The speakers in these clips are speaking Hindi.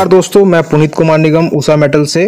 नमस्कार दोस्तों, मैं पुनीत कुमार निगम उषा मेटल से।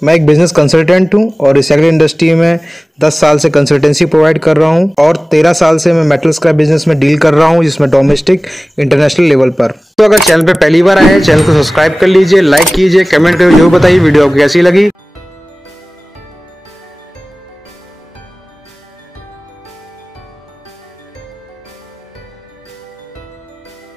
मैं एक बिज़नेस कंसल्टेंट हूँ और रिसाइकल इंडस्ट्री में 10 साल से कंसल्टेंसी प्रोवाइड कर रहा हूँ और 13 साल से मैं मेटल्स का बिज़नेस में डील कर रहा हूँ, जिसमें डोमेस्टिक इंटरनेशनल लेवल पर। तो अगर चैनल पर पहली बार आए चैनल को सब्सक्राइब कर लीजिए लाइक कीजिए कमेंट करके जो बताइए वीडियो आपको कैसी लगी?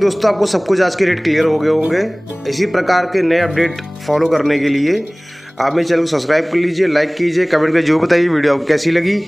दोस्तों, आपको सब कुछ आज के रेट क्लियर हो गए होंगे। इसी प्रकार के नए अपडेट फॉलो करने के लिए आप मेरे चैनल को सब्सक्राइब कर लीजिए लाइक कीजिए कमेंट करके जो बताइए वीडियो आपको कैसी लगी।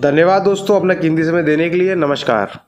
धन्यवाद दोस्तों अपना कीमती समय देने के लिए। नमस्कार।